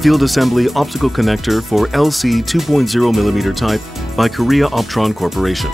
Field Assembly Optical Connector for LC 2.0mm type by Korea Optron Corporation.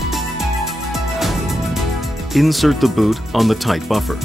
Insert the boot on the tight buffer.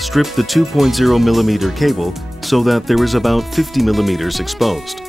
Strip the 2.0mm cable so that there is about 50mm exposed.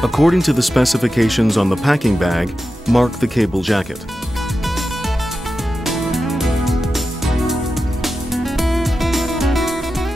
According to the specifications on the packing bag, mark the cable jacket.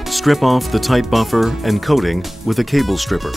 Strip off the tight buffer and coating with a cable stripper.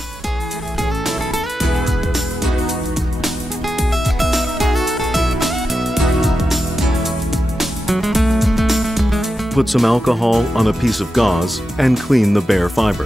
Put some alcohol on a piece of gauze and clean the bare fiber.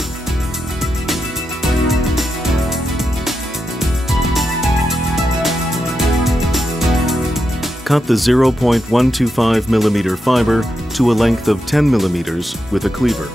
Cut the 0.125 millimeter fiber to a length of 10 millimeters with a cleaver.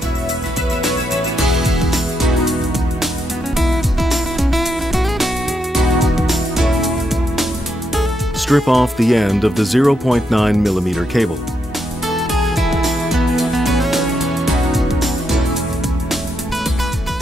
Strip off the end of the 0.9 millimeter cable.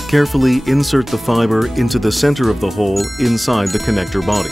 Carefully insert the fiber into the center of the hole inside the connector body.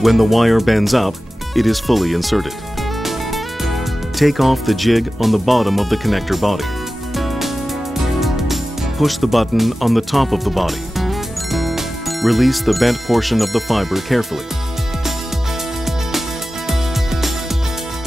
When the wire bends up, it is fully inserted. Take off the jig on the bottom of the connector body. Push the button on the top of the body. Release the bent portion of the fiber carefully.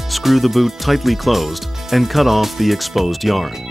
Screw the boot tightly closed and cut off the exposed yarn.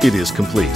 It is complete.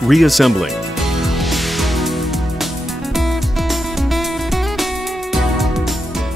Reassembling.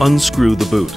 Unscrew the boot.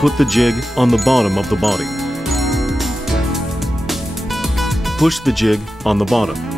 Put the jig on the bottom of the body. Push the jig on the bottom.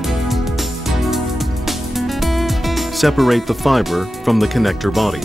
Separate the fiber from the connector body.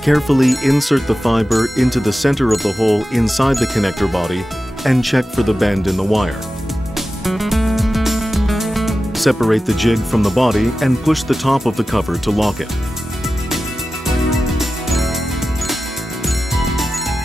Carefully insert the fiber into the center of the hole inside the connector body and check for the bend in the wire. Separate the jig from the body and push the top of the cover to lock it.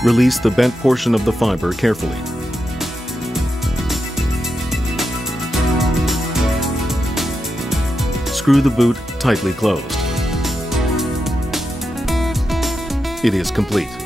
Release the bent portion of the fiber carefully. Screw the boot tightly closed. It is complete.